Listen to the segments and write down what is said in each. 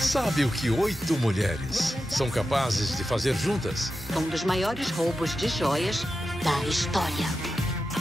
Sabe o que oito mulheres são capazes de fazer juntas? Um dos maiores roubos de joias da história.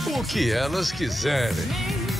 O que elas quiserem,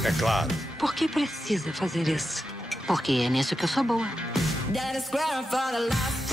é claro. Por que precisa fazer isso? Porque é nisso que eu sou boa.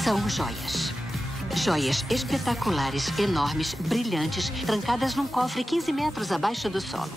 São joias. Joias espetaculares, enormes, brilhantes, trancadas num cofre 15 metros abaixo do solo.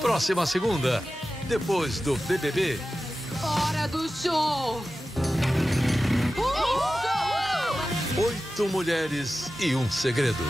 Próxima segunda, depois do BBB. Hora do show! Oito mulheres e um segredo.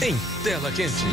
Em tela quente.